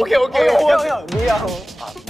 오케이 오케이. 형형 무야호.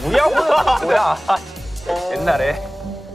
무야호 뭐야? 옛날에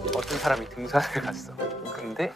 어떤 사람이 등산을 갔어. 근데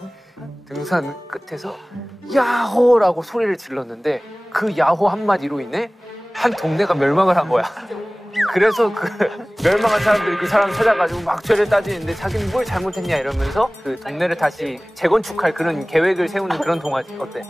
등산 끝에서 야호라고 소리를 질렀는데 그 야호 한마디로 인해 한 동네가 멸망을 한 거야. 그래서 그 멸망한 사람들이 그 사람 찾아가지고 막 죄를 따지는데 자기는 뭘 잘못했냐 이러면서 그 동네를 다시 재건축할 그런 계획을 세우는 그런 동화지 어때?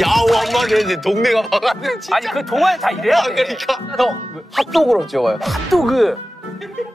야호 한마디 했는데 동네가 막았네 진짜 아니 그 동화에 다 이래야 돼. 그러니까 형 핫도그로 지어요. 핫도그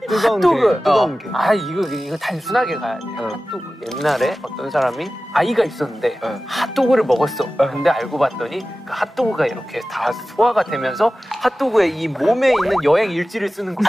뜨거운 핫도그. 게. 뜨거운 게. 아 이거 이거 단순하게 가야 돼. 핫도그. 옛날에 어떤 사람이 아이가 있었는데 응. 핫도그를 먹었어. 근데 알고 봤더니 그 핫도그가 이렇게 다 소화가 되면서 핫도그의 이 몸에 있는 여행 일지를 쓰는 거야.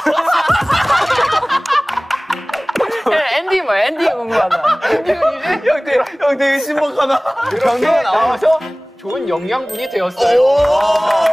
엔딩 뭐야? 엔딩 궁금하다. 형 되게, 형 되게 신박하다 경기가 나와서 좋은 영양분이 되었어요.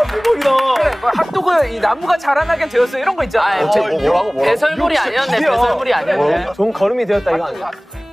대박이다 그래, 그 핫도그 이 나무가 자라나게 되었어 이런 거 있잖아. 아, 뭐, 뭐라고 뭐라고 배설물이 아니었네. 기대야. 배설물이 아니었네. 좋은 걸음이 되었다 이거 아니야?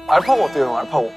알파고 어때요 형 알파고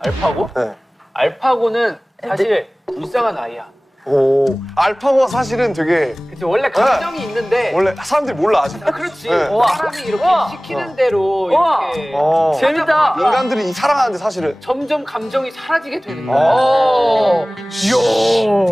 알파고? 네. 알파고는 사실 불쌍한 아이야. 오 알파고가 사실은 되게 그치 원래 감정이 있는데 원래 사람들이 몰라 아직 아, 그렇지. 네. 사람이 이렇게 우와. 시키는 대로 우와. 이렇게 어. 재밌다. 인간들이 이 사랑하는데 사실은 점점 감정이 사라지게 되는 거야. 오. 좀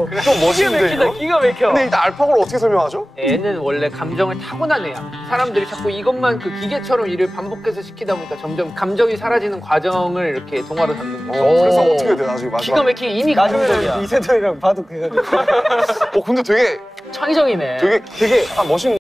기가 멋있는데 막히다. 이거? 기가 막혀. 근데 일단 알파고를 어떻게 설명하죠? 애는 원래 감정을 타고난 애야. 사람들이 자꾸 이것만 그 기계처럼 일을 반복해서 시키다 보니까 점점 감정이 사라지는 과정을 이렇게 동화로 담는 어, 거야. 그래서 어떻게 돼 나중에 기가 마지막에 막히게 이미 감정이야. 나중에 이세돌이랑 바둑 해가지고. 어 근데 되게 창의적이네. 되게 되게 아 멋있는